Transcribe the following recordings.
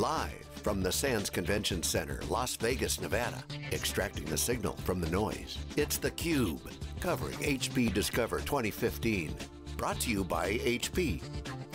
Live from the Sands Convention Center, Las Vegas, Nevada, extracting the signal from the noise. It's theCUBE, covering HP Discover 2015. Brought to you by HP.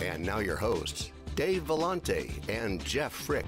And now your hosts, Dave Vellante and Jeff Frick.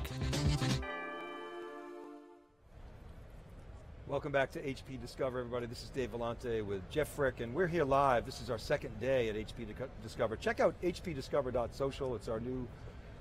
Welcome back to HP Discover, everybody. This is Dave Vellante with Jeff Frick, and we're here live. This is our second day at HP Discover. Check out hpdiscover.social. It's our new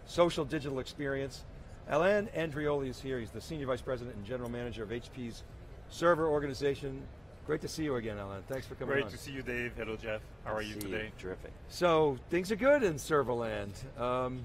social digital experience. Alain Andreoli is here. He's the Senior Vice President and General Manager of HP's server organization. Great to see you again, Alain. Thanks for coming Great on. to see you, Dave. Hello, Jeff. How are you today? You. Terrific. So, things are good in Serverland. Um,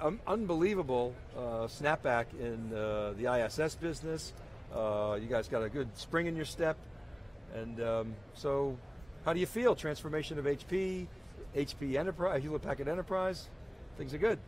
um, unbelievable uh, snapback in uh, the ISS business. Uh, you guys got a good spring in your step. And um, so, how do you feel? Transformation of HP, HP Enterprise, Hewlett Packard Enterprise, things are good.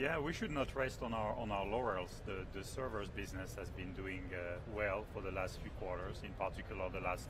Yeah, we should not rest on our on our laurels. The the servers business has been doing uh, well for the last few quarters, in particular the last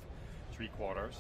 three quarters.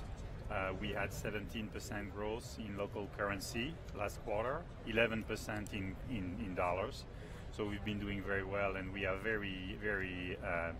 Uh, we had 17% growth in local currency last quarter, 11% in, in, in, dollars. So we've been doing very well, and we are very very uh,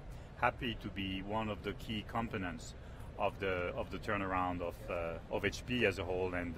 happy to be one of the key components of the of the turnaround of uh, of HP as a whole and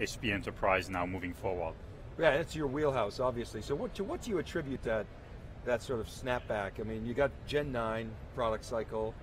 HP uh, Enterprise now moving forward. Yeah, that's your wheelhouse, obviously. So what, to what do you attribute that, that sort of snapback? I mean, you got Gen 9 product cycle,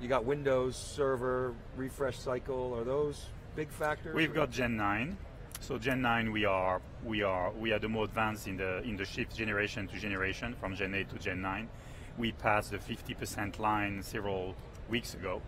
you got Windows Server refresh cycle. Are those big factors? We've got Gen 9. So Gen 9, we are we are we are the more advanced in the in the shift generation to generation from Gen 8 to Gen 9. We passed the 50% line several weeks ago.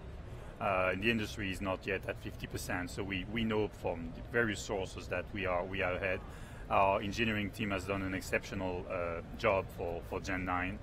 Uh, the industry is not yet at 50%, so we, we know from various sources that we are we are ahead. Our engineering team has done an exceptional uh, job for, for Gen 9.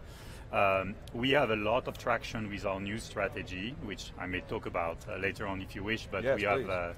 Um, we have a lot of traction with our new strategy, which I may talk about uh, later on if you wish, but yes, we have uh,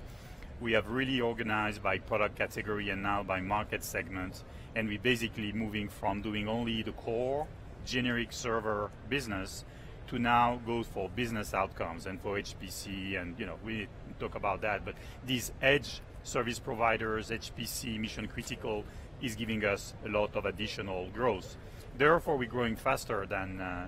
we have really organized by product category and now by market segment, and we're basically moving from doing only the core generic server business to now go for business outcomes and for HPC, and you know we talk about that, but these edge service providers, HPC, mission critical, is giving us a lot of additional growth. Therefore, we're growing faster than, uh,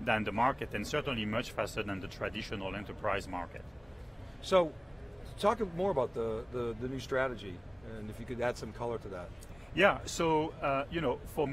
than the market and certainly much faster than the traditional enterprise market. So, talk more about the, the, the new strategy and if you could add some color to that. Yeah, so, uh, you know, for,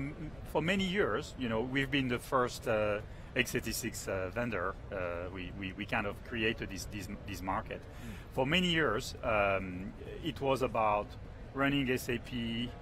for many years, you know, we've been the first uh, x86 uh, vendor. Uh, we, we, we, kind of created this, this, this market. Mm. For many years, um, it was about running SAP,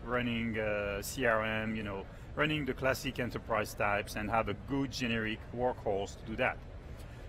running uh, CRM, you know, running the classic enterprise types and have a good generic workhorse to do that.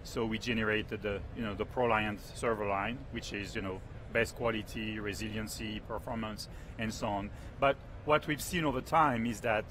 So we generated the, you know, the ProLiant server line, which is, you know, best quality, resiliency, performance, and so on. But what we've seen over time is that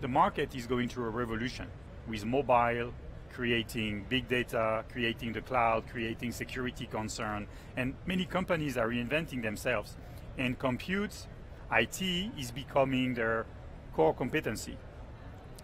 the market is going through a revolution with mobile, creating big data, creating the cloud, creating security concern, and many companies are reinventing themselves. And compute, IT is becoming their core competency.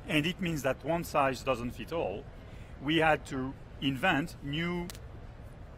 And it means that one size doesn't fit all. We had to invent new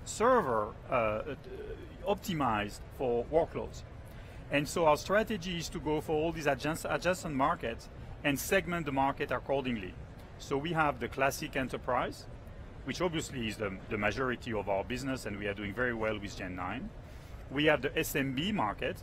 server uh, optimized for workloads. And so our strategy is to go for all these adjacent markets and segment the market accordingly. So we have the classic enterprise, which obviously is the, the majority of our business and we are doing very well with Gen 9. We have the SMB market,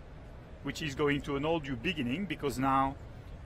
which is going to an all new beginning because now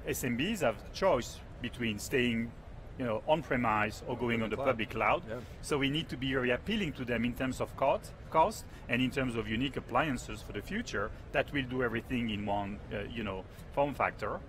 SMBs have the choice between staying you know, on-premise or going on the cloud. public cloud. Yeah. So we need to be very appealing to them in terms of cost, cost and in terms of unique appliances for the future that will do everything in one, uh, you know, form factor.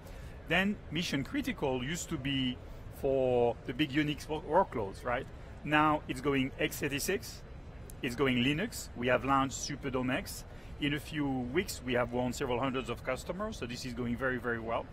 Then mission critical used to be for the big Unix workloads, right? Now it's going x86, it's going Linux. We have launched Superdome X. In a few weeks, we have won several hundreds of customers, so this is going very, very well.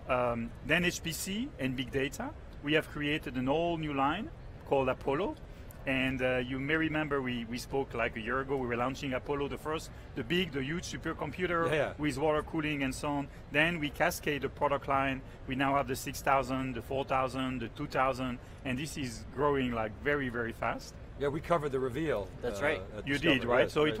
Um, then HPC and big data. We have created an all new line called Apollo, and uh, you may remember we, we spoke like a year ago, we were launching Apollo, the first, the big, the huge supercomputer yeah, yeah. with water cooling and so on. Then we cascade the product line. We now have the 6000, the 4000, the 2000, and this is growing like very, very fast. Yeah, we covered the reveal. That's uh, right. You did, right? Yes, so right. it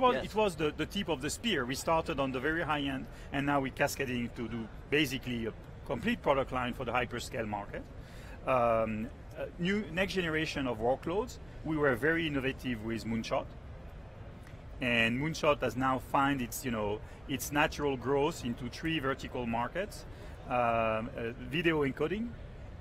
was yes. it was the, the tip of the spear. We started on the very high end, and now we're cascading to do basically a complete product line for the hyperscale market. Um, new next generation of workloads. We were very innovative with Moonshot, and Moonshot has now found its you know its natural growth into three vertical markets: um, uh, video encoding,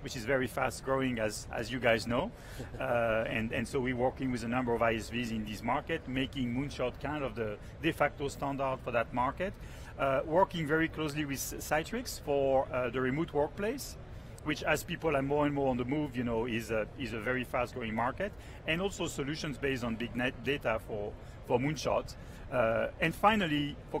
which is very fast growing, as as you guys know, uh, and and so we're working with a number of ISVs in this market, making Moonshot kind of the de facto standard for that market. Uh, working very closely with Citrix for uh, the remote workplace which as people are more and more on the move, you know, is a, is a very fast growing market, and also solutions based on big net data for, for Moonshot. Uh, and finally, for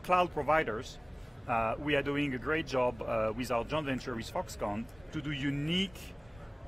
cloud providers, uh, we are doing a great job uh, with our joint venture with Foxconn to do unique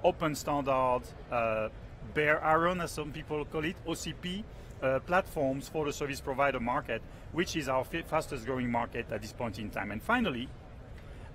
open standard uh, bare iron, as some people call it, OCP, uh, platforms for the service provider market, which is our fastest growing market at this point in time. And finally,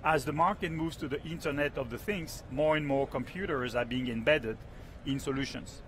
as the market moves to the Internet of the Things, more and more computers are being embedded in solutions.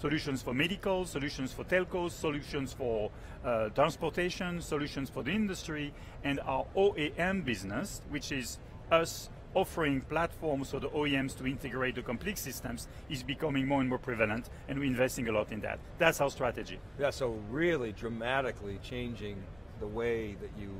Solutions for medical, solutions for telcos, solutions for uh, transportation, solutions for the industry, and our OEM business, which is us offering platforms for the OEMs to integrate the complete systems, is becoming more and more prevalent, and we're investing a lot in that. That's our strategy. Yeah, so really dramatically changing the way that you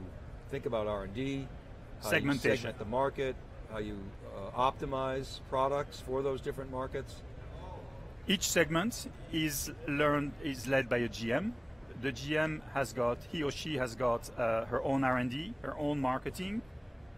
think about R&D, segmentation. you segment the market, how you uh, optimize products for those different markets? Each segment is learned is led by a GM. The GM has got he or she has got uh, her own R&D, her own marketing,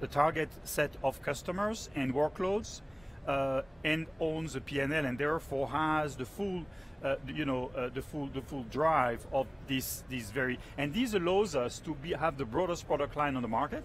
the target set of customers and workloads, uh, and owns the P&L, and therefore has the full, uh, you know, uh, the full the full drive of this this very. And this allows us to be have the broadest product line on the market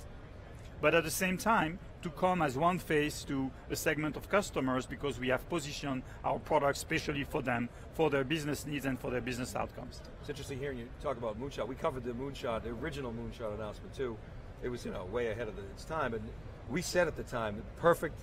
but at the same time to come as one face to a segment of customers because we have positioned our products specially for them, for their business needs and for their business outcomes. It's interesting hearing you talk about Moonshot. We covered the Moonshot, the original Moonshot announcement too. It was you know way ahead of its time, and we said at the time, perfect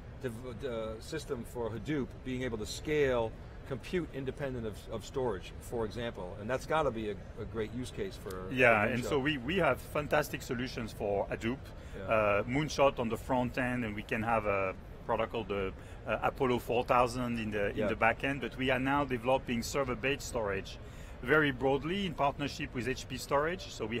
uh, system for Hadoop being able to scale compute independent of, of storage, for example, and that's got to be a, a, great use case for. Yeah, for and so we, we have fantastic solutions for Hadoop, yeah. uh, Moonshot on the front end, and we can have a product called the uh, Apollo 4000 in the yeah. in the back end. But we are now developing server-based storage very broadly in partnership with HP Storage. So we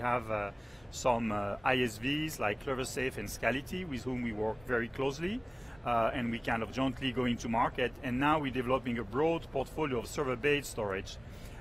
have. Uh, some uh, ISVs like CleverSafe and Scality with whom we work very closely uh, and we kind of jointly go into market. And now we're developing a broad portfolio of server-based storage,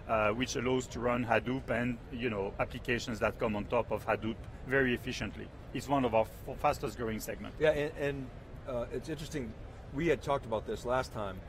uh, which allows to run Hadoop and you know applications that come on top of Hadoop very efficiently. It's one of our fastest growing segments. Yeah, and, and uh, it's interesting. We had talked about this last time.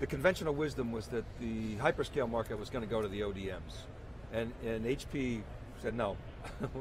The conventional wisdom was that the hyperscale market was going to go to the ODMs, and and HP said no.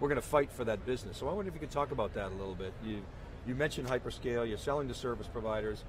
we're going to fight for that business. So I wonder if you could talk about that a little bit. You you mentioned hyperscale, you're selling to service providers.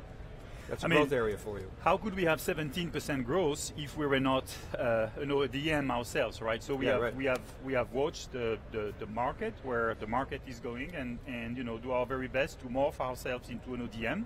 That's a I growth mean, area for you. How could we have 17% growth if we were not, uh, you know, ODM ourselves, right? So we yeah, have right. we have we have watched the, the, the, market where the market is going, and and you know do our very best to morph ourselves into an ODM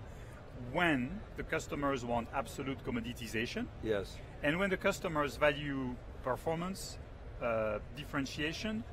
when the customers want absolute commoditization. Yes. And when the customers value performance, uh, differentiation,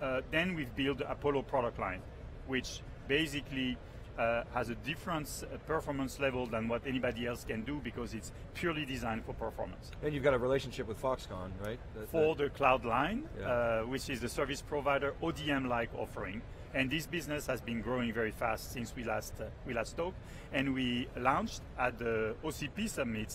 uh, then we've built the Apollo product line, which basically uh, has a different uh, performance level than what anybody else can do because it's purely designed for performance. And you've got a relationship with Foxconn, right? for the Cloudline, yeah. uh, which is the service provider ODM-like offering. And this business has been growing very fast since we last uh, we last talked. And we launched at the OCP summit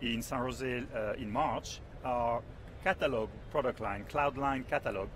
in San Jose uh, in March our catalog product line, Cloudline catalog,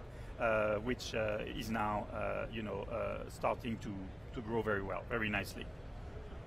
which uh, is now, uh, you know, starting to, to grow very well, very nicely.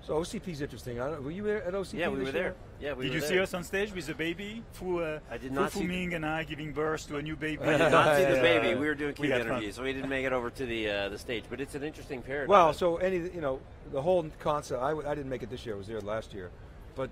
So OCP is interesting. were you at OCP? Yeah, we were there. Yeah, we did you there. see us on stage with the baby? Fu, uh, I did not. Fu Ming and I giving birth to a new baby. I did not see the baby. We were doing cube interviews, so we didn't make it over to the uh, the stage. But it's an interesting paradigm. Well, so any you know the whole concept. I, I didn't make it this year. I was there last year, but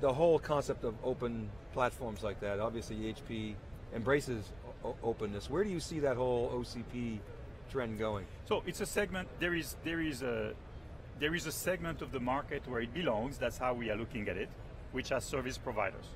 the whole concept of open platforms like that. Obviously, HP embraces openness. Where do you see that whole OCP trend going? So it's a segment. There is there is a there is a segment of the market where it belongs. That's how we are looking at it, which are service providers.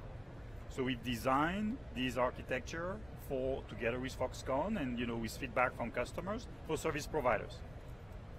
So we design this architecture for together with Foxconn and you know with feedback from customers for service providers.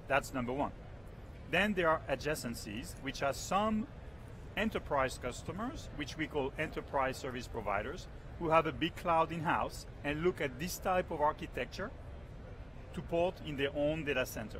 That's number one. Then there are adjacencies, which are some enterprise customers, which we call enterprise service providers, who have a big cloud in-house and look at this type of architecture to port in their own data center.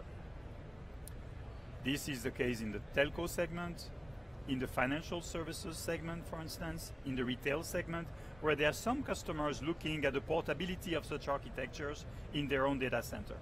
This is the case in the telco segment, in the financial services segment, for instance, in the retail segment, where there are some customers looking at the portability of such architectures in their own data center.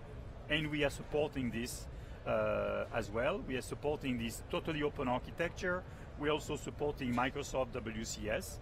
And we are supporting this uh, as well. We are supporting this totally open architecture. We're also supporting Microsoft WCS.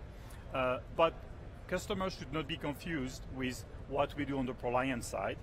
Uh, but customers should not be confused with what we do on the ProLiant side.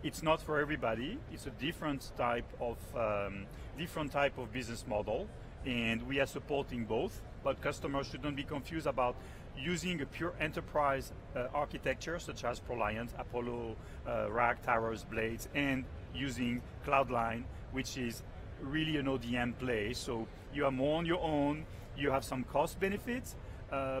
It's not for everybody. It's a different type of um, different type of business model, and we are supporting both. But customers should not be confused about using a pure enterprise uh, architecture such as ProLiant, Apollo, uh, Towers, Blades, and using Cloudline, which is really an ODM play. So you are more on your own. You have some cost benefits, uh,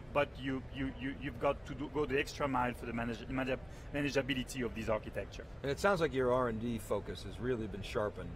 but you, you, you, you've got to do, go the extra mile for the manage, manage, manageability of this architecture. And it sounds like your R&D focus has really been sharpened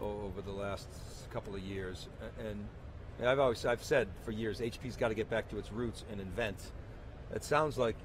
over the last couple of years. And I've always I've said for years, HP's got to get back to its roots and invent. It sounds like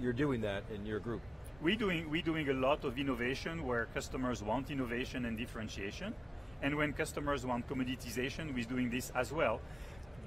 you're doing that in your group. We're doing, we're doing a lot of innovation where customers want innovation and differentiation. And when customers want commoditization, we're doing this as well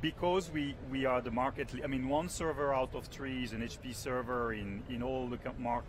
because we, we are the market, I mean, one server out of three is an HP server in, in all the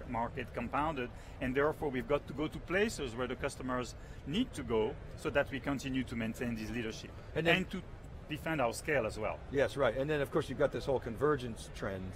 market compounded, and therefore we've got to go to places where the customers need to go so that we continue to maintain this leadership and, then, and to defend our scale as well. Yes, right. And then, of course, you've got this whole convergence trend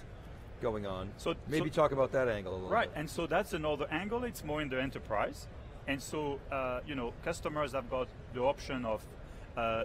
going on. So maybe so, talk about that angle a little bit. right. Bit. and so that's another angle. It's more in the enterprise. And so, uh, you know, customers have got the option of uh,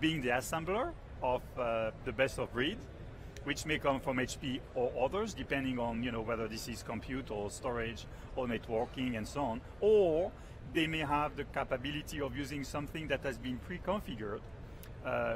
being the assembler of uh, the best of breed, which may come from HP or others, depending on you know whether this is compute or storage or networking and so on. Or they may have the capability of using something that has been pre-configured,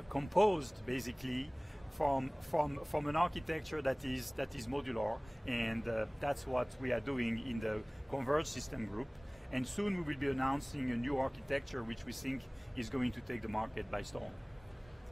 composed basically from from from an architecture that is that is modular, and uh, that's what we are doing in the Converge System Group. And soon we will be announcing a new architecture which we think is going to take the market by storm.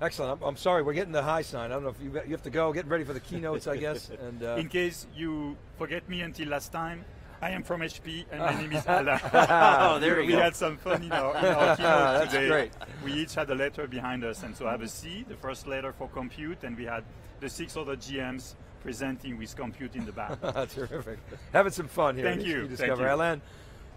Excellent. I'm, I'm, sorry, we're getting the high sign. I don't know if you, you have to go, getting ready for the keynotes, I guess. And uh, in case you forget me until last time, I am from HP, and my name is Alain. oh, there we, we had some fun in our, in our keynote That's today. great. We each had a letter behind us, and so I have a C, the first letter for compute, and we had the six other GMs presenting with compute in the back. That's terrific. Having some fun here. Thank you. Discover. Thank you. Alain,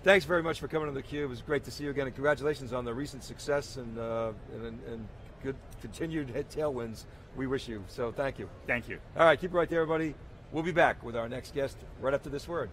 thanks very much for coming on theCUBE. It was great to see you again, and congratulations on the recent success and, uh, and, and good continued head tailwinds we wish you. So thank you. Thank you. All right, keep it right there, everybody. We'll be back with our next guest right after this word.